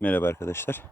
Merhaba arkadaşlar.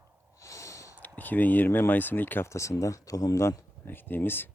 2020 Mayıs'ın ilk haftasında tohumdan ektiğimiz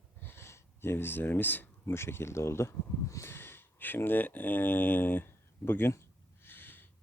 cevizlerimiz bu şekilde oldu. Şimdi eee, bugün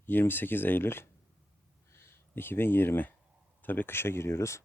28 Eylül 2020. Tabii kışa giriyoruz.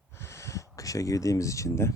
Kışa girdiğimiz için de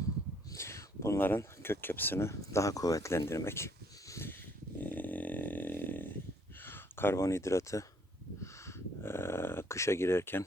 bunların kök yapısını daha kuvvetlendirmek, eee, karbonhidratı eee, kışa girerken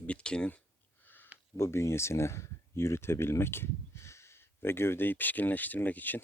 bitkinin bu bünyesine yürütebilmek ve gövdeyi pişkinleştirmek için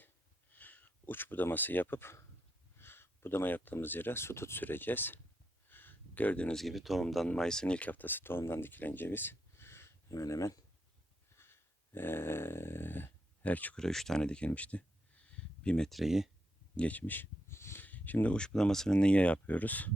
uç budaması yapıp budama yaptığımız yere su tut süreceğiz. Gördüğünüz gibi tohumdan Mayıs'ın ilk haftası tohumdan dikilen ceviz hemen hemen eee, her çukura 3 tane dikilmişti. Bir metreyi geçmiş. Şimdi uç budamasını niye yapıyoruz?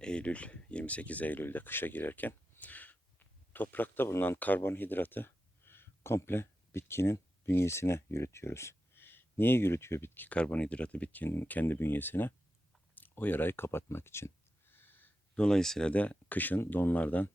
Eylül 28 Eylül'de kışa girerken toprakta bulunan karbonhidratı komple bitkinin bünyesine yürütüyoruz. Niye yürütüyor bitki karbonhidratı bitkinin kendi bünyesine? O yarayı kapatmak için. Dolayısıyla da kışın donlardan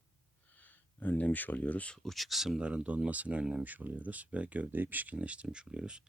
önlemiş oluyoruz. Uç kısımların donmasını önlemiş oluyoruz ve gövdeyi pişkinleştirmiş oluyoruz.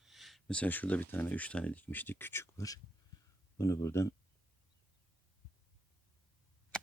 Mesela şurada bir tane, üç tane dikmiştik. Küçük var. Bunu buradan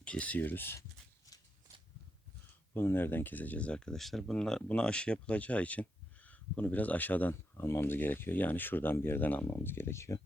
kesiyoruz. Bunu nereden keseceğiz arkadaşlar? Bununla, buna aşı yapılacağı için bunu biraz aşağıdan almamız gerekiyor. Yani şuradan bir yerden almamız gerekiyor.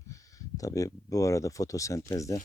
Tabi bu arada fotosentez de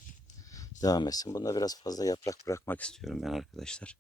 devam etsin. Bunda biraz fazla yaprak bırakmak istiyorum ben arkadaşlar.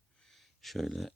Şöyle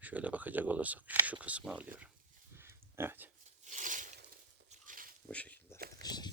şöyle bakacak olursak şu kısmı alıyorum. Evet. Bu şekilde arkadaşlar.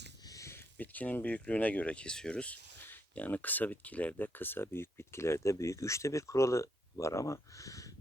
Bitkinin büyüklüğüne göre kesiyoruz. Yani kısa bitkilerde kısa, büyük bitkilerde büyük. Üçte bir kuralı var ama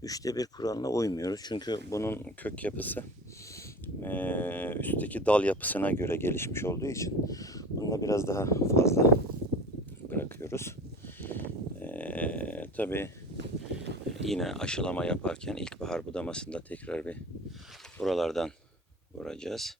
üçte bir kuralına uymuyoruz. Çünkü bunun kök yapısı eee, üstteki dal yapısına göre gelişmiş olduğu için bunda biraz daha fazla bırakıyoruz. Eee Tabi yine aşılama yaparken ilkbahar budamasında tekrar bir buralardan vuracağız.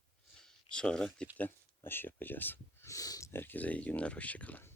Sonra dipten aşı yapacağız. Herkese iyi günler, hoşçakalın.